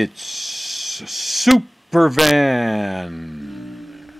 It's Super Van.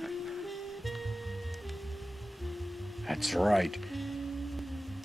That's right.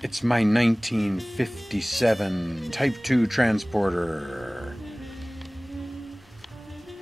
It's my 1957 Type 2 transporter.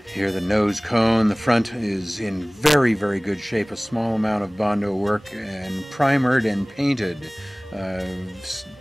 Here the nose cone, the front is in very, very good shape. A small amount of Bondo work and primered and painted. Uh,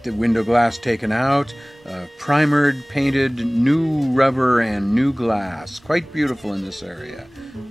the window glass taken out, uh, primered, painted, new rubber and new glass. Quite beautiful in this area.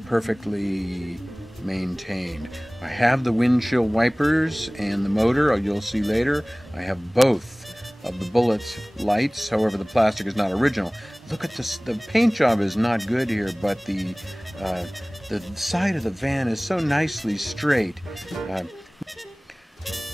Perfectly maintained. I have the windshield wipers and the motor, you'll see later. I have both of the bullet lights, however the plastic is not original. Look at this, the paint job is not good here, but the, uh, the side of the van is so nicely straight. Uh,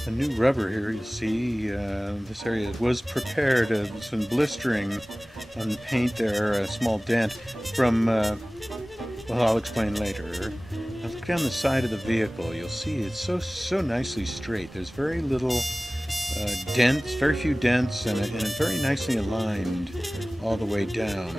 a new rubber here, you see, uh, this area was prepared, uh, some blistering on the paint there, a small dent from, uh, well, I'll explain later. Now look down the side of the vehicle, you'll see it's so, so nicely straight. There's very little uh, dents, very few dents, and, and very nicely aligned all the way down.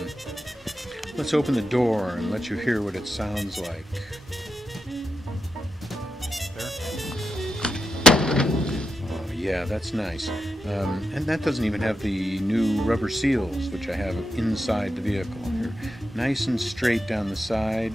Let's open the door and let you hear what it sounds like. Yeah, that's nice. Um, and that doesn't even have the new rubber seals, which I have inside the vehicle here. Nice and straight down the side.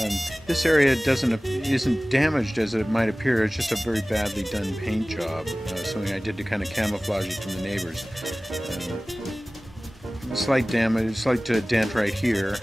Um, this area doesn't isn't damaged as it might appear. It's just a very badly done paint job, uh, something I did to kind of camouflage it from the neighbors. Um, slight damage, slight uh, dent right here,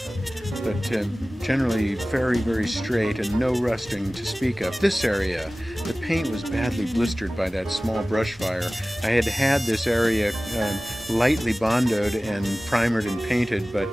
but uh, generally very, very straight and no rusting to speak of. This area the paint was badly blistered by that small brush fire. I had had this area um, lightly bondoed and primered and painted, but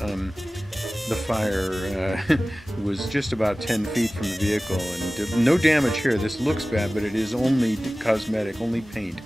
um, the fire uh, was just about 10 feet from the vehicle and no damage here. This looks bad, but it is only cosmetic, only paint.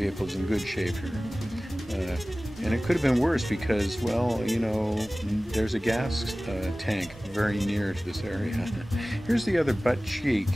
Vehicle's in good shape here. Uh, and it could have been worse because, well, you know, there's a gas uh, tank very near to this area. Here's the other butt cheek.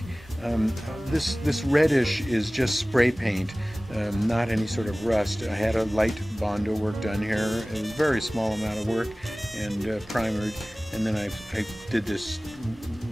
Um, this this reddish is just spray paint, um, not any sort of rust. I had a light Bondo work done here. It was a very small amount of work and uh, primered, and then I, I did this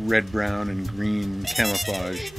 red, brown, and green camouflage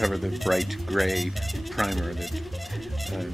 cover the bright gray primer that uh,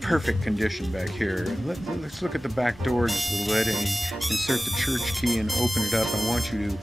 perfect condition back here. Let, us look at the back door just a little bit and insert the church key and open it up. I want you to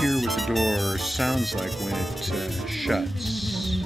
hear what the door sounds like when it uh, shuts.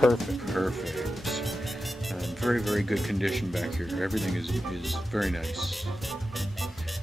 Perfect, perfect. Uh, very, very good condition back here. Everything is, is very nice.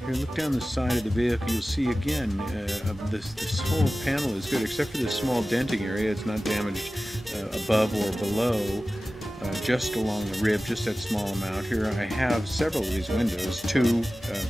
Here, look down the side of the vehicle. You'll see again, uh, this, this whole panel is good, except for this small denting area. It's not damaged uh, above or below, uh, just along the rib, just that small amount. Here I have several of these windows, two, uh,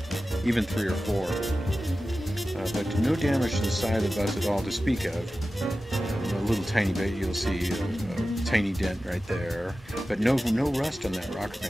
even three or four. Uh, but no damage to the side of the bus at all to speak of. Uh, a little tiny bit, you'll see a, a, tiny dent right there, but no no rust on that rocker.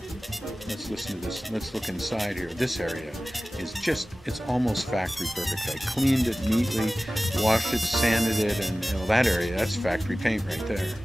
Let's listen to this. Let's look inside here. This area is just, it's almost factory perfect. I cleaned it neatly, washed it, sanded it, and you know, that area, that's factory paint right there.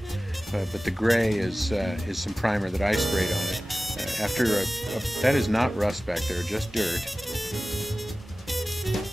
Uh, but the gray is uh, is some primer that I sprayed on it. Uh, after a, a, that is not rust back there, just dirt.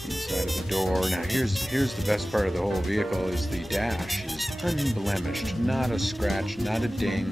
Inside of the door. Now here's here's the best part of the whole vehicle is the dash unblemished, not a scratch, not a ding.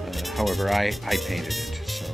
Uh, however, I I painted it, so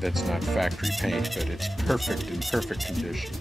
that's not factory paint, but it's perfect in perfect condition.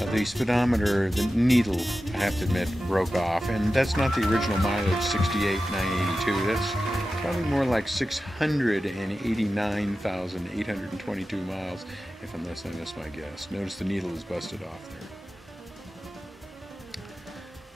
Uh, the speedometer, the needle, I have to admit, broke off, and that's not the original mileage, 68,982. That's probably more like 689,822 miles, if unless I miss my guess. Notice the needle is busted off there.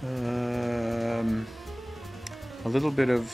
Um, a little bit of,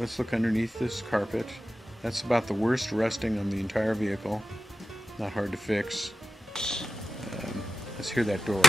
let's look underneath this carpet. That's about the worst rusting on the entire vehicle. Not hard to fix. Um, let's hear that door.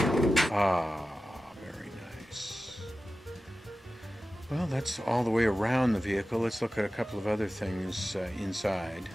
Ah, very nice. Well, that's all the way around the vehicle. Let's look at a couple of other things uh, inside.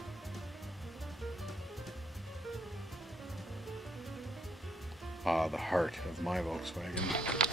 Ah, the heart of my Volkswagen.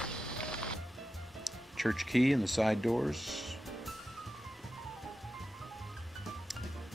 Church key in the side doors.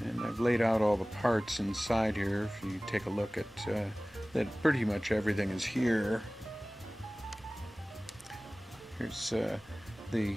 And I've laid out all the parts inside here. If you take a look at uh, that, pretty much everything is here. Here's uh, the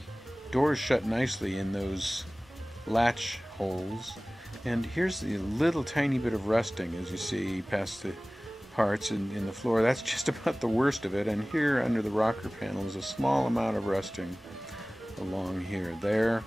doors shut nicely in those latch holes. And here's the little tiny bit of rusting as you see past the parts in, in the floor. That's just about the worst of it. And here under the rocker panel is a small amount of rusting along here. There.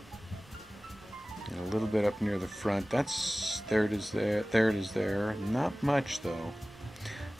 And a little bit up near the front. That's there it is there. There it is there. Not much though.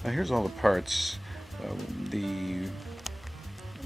Now here's all the parts. Uh, the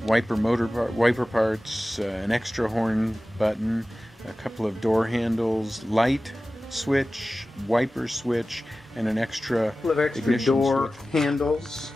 wiper motor part, wiper parts, uh, an extra horn button, a couple of door handles, light switch, wiper switch, and an extra, extra door switch. handles.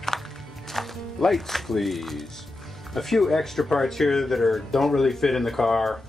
Lights, please. A few extra parts here that are don't really fit in the car.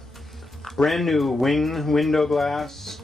Brand new wing window glass.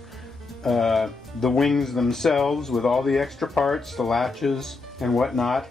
Uh, the wings themselves with all the extra parts, the latches and whatnot,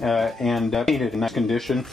uh, and uh, painted in nice condition.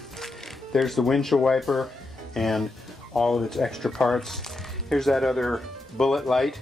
There's the windshield wiper and all of its extra parts. Here's that other bullet light.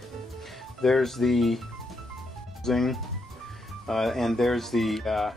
There's the zing, uh, and there's the uh,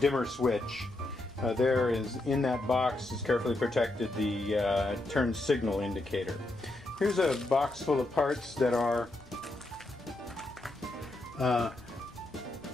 dimmer switch. Uh, there is in that box is carefully protected the uh, turn signal indicator. Here's a box full of parts that are uh,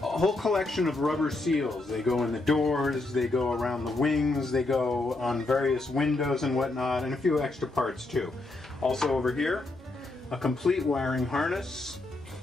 a whole collection of rubber seals. They go in the doors, they go around the wings, they go on various windows and whatnot, and a few extra parts too. Also over here, a complete wiring harness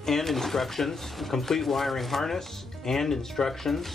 and instructions, a complete wiring harness and instructions,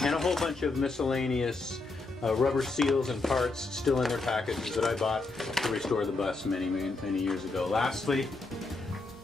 and a whole bunch of miscellaneous uh, rubber seals and parts still in their packages that I bought to restore the bus many, many, many years ago. Lastly,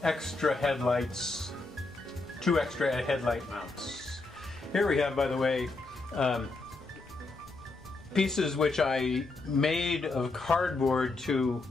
extra headlights two extra headlight mounts. Here we have, by the way, um, pieces which I made of cardboard to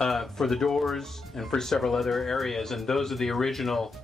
uh, for the doors and for several other areas, and those are the original.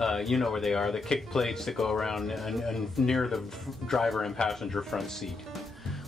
Uh, you know where they are, the kick plates that go around and, and near the driver and passenger front seat.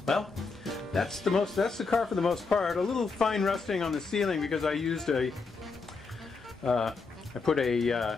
Well, that's the most. That's the car for the most part. A little fine rusting on the ceiling because I used a. Uh, I put a uh,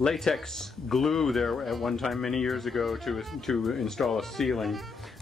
latex glue there at one time many years ago to, to install a ceiling.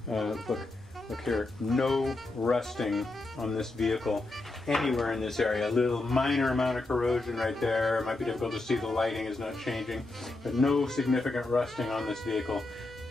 Uh, look, look here, no rusting on this vehicle anywhere in this area. A little minor amount of corrosion right there. It might be difficult to see the lighting is not changing, but no significant rusting on this vehicle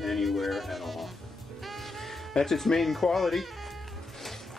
anywhere at all. That's its main quality.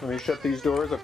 Let me shut these doors up.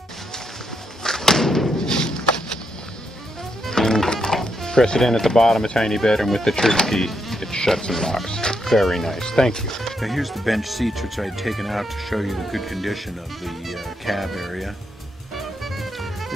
press it in at the bottom a tiny bit, and with the trigger key, it shuts and locks. Very nice. Thank you. Now here's the bench seats, which I had taken out to show you the good condition of the uh, cab area.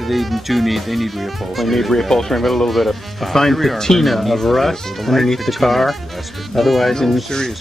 They do need they need reupholstering. They need reupholstering, but a little bit of a uh, fine patina of rust underneath the car. Otherwise, no in,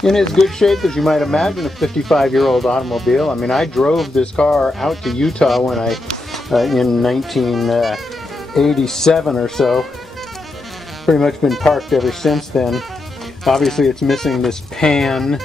in as good shape as you might imagine a 55-year-old automobile. I mean, I drove this car out to Utah when I, uh, in 1987 uh, or so, pretty much been parked ever since then. Obviously it's missing this pan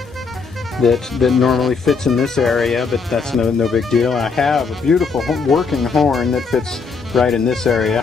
that, that normally fits in this area, but that's no, no big deal. I have a beautiful working horn that fits right in this area.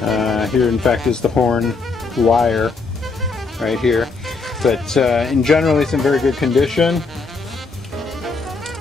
Uh, here in fact is the horn wire right here. But uh, in general it's in very good condition.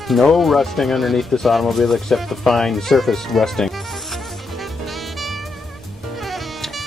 No rusting underneath this automobile except the fine surface rusting.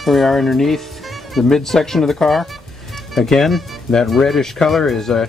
Here we are underneath the midsection of the car. Again, that reddish color is a,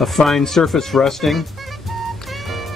a fine surface rusting.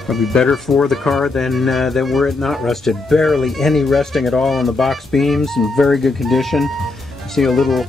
Probably better for the car than, uh, than were it not rusted. Barely any rusting at all on the box beams, in very good condition. You see a little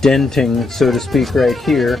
denting, so to speak, right here.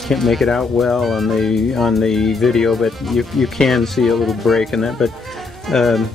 Can't make it out well on the on the video, but you, you can see a little break in that. But um,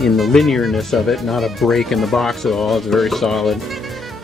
in the linearness of it, not a break in the box at all. It's very solid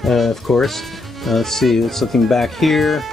uh, of course. Uh, let's see, let's looking back here.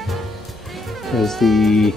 There's the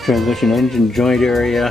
transmission engine joint area.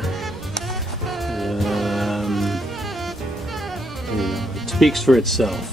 Um, it speaks for itself.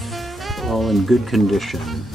All in good condition.